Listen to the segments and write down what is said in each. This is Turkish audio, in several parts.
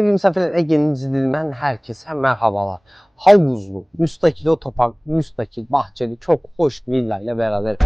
Sevgili misafirler Ege'nin dilinden herkese merhabalar. Havuzlu, müstakil otopark, müstakil, bahçeli, çok hoş bir villa ile beraber.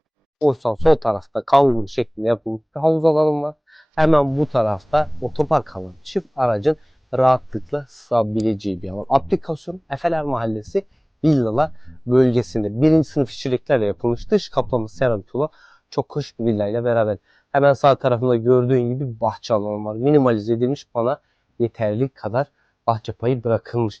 Oysa sol tarafta kanguru şeklinde yapılmış bir havuz alanım var. Hemen bu tarafta otopark alanı. Çift aracın rahatlıkla sığabileceği bir alan. Aplikasyon Efeler Mahallesi villalar bölgesinde birinci sınıf işçiliklerle yapılmış dış kaplama seramik olan çok hoş bir villa ile beraber. Hemen sağ tarafında gördüğün gibi bahçe alanı var. Minimalize edilmiş bana yeterli kadar bahçe payı bırakılmış.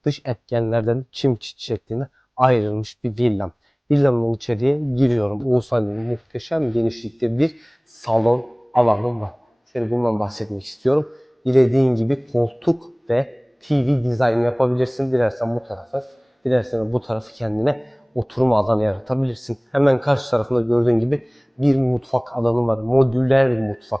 Dış etkenlerden çim şeklinde ayrılmış bir villam. Villanın içeriye giriyorum. Oğuzhan'ın muhteşem genişlikte bir salon alanım var. Şöyle bundan bahsetmek istiyorum. Dilediğin gibi koltuk ve TV dizaynı yapabilirsin. Dilersen bu tarafa, dilersen bu tarafı kendine oturma alanı yaratabilirsin. Hemen karşı tarafında gördüğün gibi bir mutfak alanı var. Modüler mutfak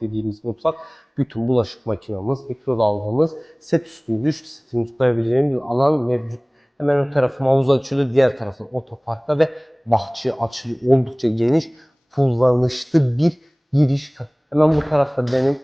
dediğimiz mutfak. Bütün bulaşık makinamız, mikrodalgamız, set üstünde üç setimiz koyabileceğimiz bir alan mevcut. Hemen ön tarafım havuz açılıyor. Diğer tarafı otoparkta ve bahçe açılıyor. Oldukça geniş, kullanışlı bir giriş. Hemen bu tarafta benim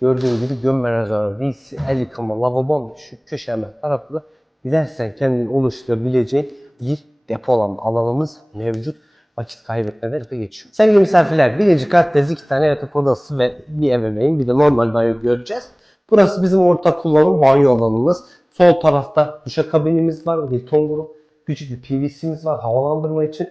gördüğün gibi gömme rezervuarı, VC, el yıkama, lavabom şu köşe hemen tarafında dilersen kendin oluşturabileceğin bir depolama alanımız mevcut. Vakit kaybetmeden de geçiyor. Sevgili misafirler, birinci kattayız. iki tane yatak odası ve bir ebeveyn, bir de normal banyo göreceğiz. Burası bizim ortak kullanım banyo alanımız. Sol tarafta duşakabinimiz var, Hilton grup. Küçük bir PVC'miz var havalandırma için.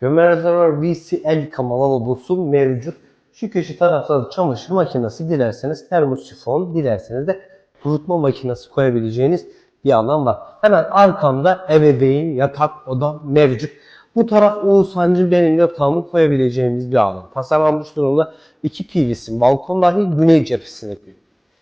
Gömme rezervuar VC el yıkama lavabosu mevcut. Şu köşe tarafta da çamaşır makinesi dilerseniz termosifon, dilerseniz de kurutma makinesi koyabileceğiniz bir alan var. Hemen arkamda ebeveyn yatak oda mevcut. Bu taraf Oğuzhan'cı benim yatağımı koyabileceğimiz bir alan. Tasarlanmış durumda iki PVC balkon dahil güney cephesine yapıyor.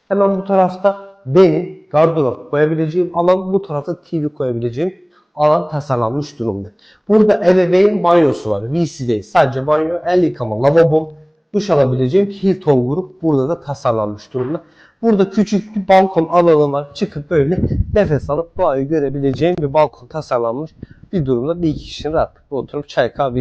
Hemen bu tarafta benim gardırop koyabileceğim alan, bu tarafta TV koyabileceğim alan tasarlanmış durumda. Burada ebeveyn banyosu var. VC değil. Sadece banyo, el yıkama, lavabo, duş alabileceğim Hilton grup burada da tasarlanmış durumda. Burada küçük bir balkon alanı var. Çıkıp böyle nefes alıp doğayı görebileceğim bir balkon tasarlanmış bir durumda. Bir iki kişinin rahatlıkla oturup çay kahve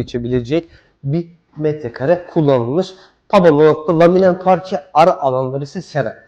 içebileceği bir metrekare kullanılmış. Taban olarak da laminat parke ara alanları ise seramik.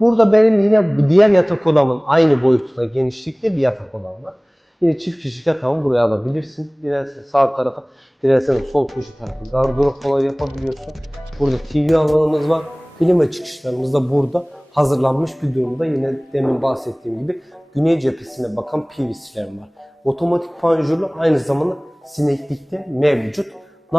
Burada benim yine diğer yatak odamın aynı boyutunda genişlikte bir yatak odam var. Yine çift kişilik yatağımı buraya alabilirsin. Dilersen sağ tarafa, dilersen sol köşe tarafa gardırop olayı yapabiliyorsun. Burada TV alanımız var. Klima çıkışlarımız da burada hazırlanmış bir durumda. Yine demin bahsettiğim gibi güney cephesine bakan PVC'lerim var. Otomatik panjurlu aynı zamanda sineklikte mevcut. Ne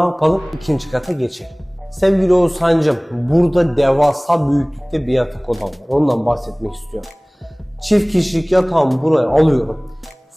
yapalım? İkinci kata geçelim. Sevgili Oğuzhan'cım burada devasa büyüklükte bir yatak odam var. Ondan bahsetmek istiyorum. Çift kişilik yatağımı buraya alıyorum.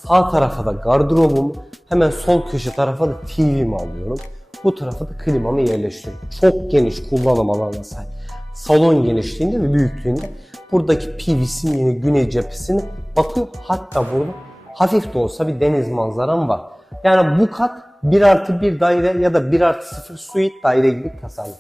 Sağ tarafa da gardırobumu, hemen sol köşe tarafa da TV'mi alıyorum. Bu tarafa da klimamı yerleştiriyorum. Çok geniş kullanım alanına sahip. Salon genişliğinde ve büyüklüğünde. Buradaki PVC'nin yine güney cephesine bakıyor. Hatta burada hafif de olsa bir deniz manzaram var. Yani bu kat 1 artı 1 daire ya da 1 artı 0 suite daire gibi tasarlanmış.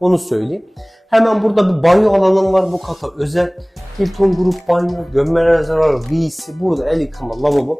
Onu söyleyeyim. Hemen burada bir banyo alanım var bu kata özel. Hilton grup banyo, gömme rezervuar, VC, burada el yıkama, lavabo.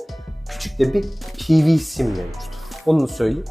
Küçük de bir PVC mevcut. Onu söyleyeyim.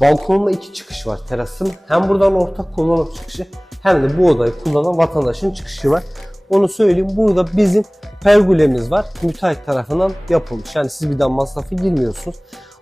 Balkonuma iki çıkış var terasım. Hem buradan ortak kullanım çıkışı hem de bu odayı kullanan vatandaşın çıkışı var. Onu söyleyeyim. Burada bizim pergolemiz var. Müteahhit tarafından yapılmış. Yani siz bir daha masrafı girmiyorsunuz.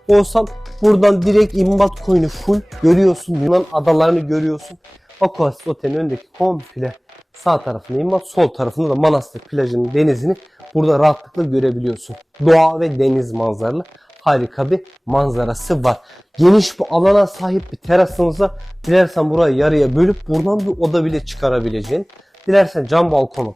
Olsam buradan direkt imbat coin'i full görüyorsun. Yunan adalarını görüyorsun. Aquas Otel'in önündeki komple sağ tarafında imbat, sol tarafında da Manastır plajının denizini burada rahatlıkla görebiliyorsun. Doğa ve deniz manzaralı harika bir manzarası var. Geniş bir alana sahip bir terasınıza dilersen burayı yarıya bölüp buradan bir oda bile çıkarabileceğin, dilersen cam balkonu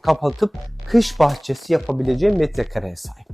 kapatıp kış bahçesi yapabileceğin metrekareye sahip.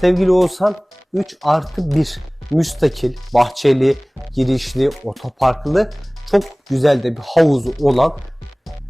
Sevgili Oğuzhan 3 artı 1 müstakil, bahçeli, girişli, otoparklı çok güzel de bir havuzu olan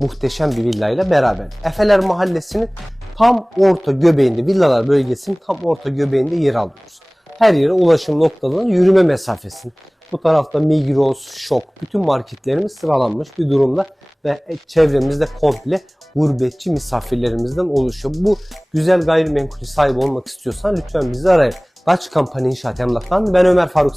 muhteşem bir villayla beraber. Efeler Mahallesi'nin tam orta göbeğinde, villalar bölgesinin tam orta göbeğinde yer alıyoruz. Her yere ulaşım noktalarının yürüme mesafesinde. Bu tarafta Migros, Şok, bütün marketlerimiz sıralanmış bir durumda ve çevremizde komple gurbetçi misafirlerimizden oluşuyor. Bu güzel gayrimenkulü sahibi olmak istiyorsan lütfen bizi arayın. Dutch Company İnşaat Emlak'tan ben Ömer Faruk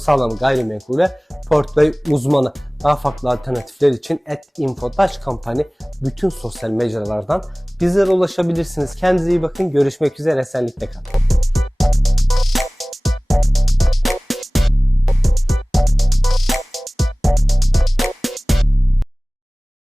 Sağlam gayrimenkule portföy uzmanı. Daha farklı alternatifler için at info Dutch Company bütün sosyal mecralardan bizlere ulaşabilirsiniz. Kendinize iyi bakın. Görüşmek üzere. Esenlikle kalın.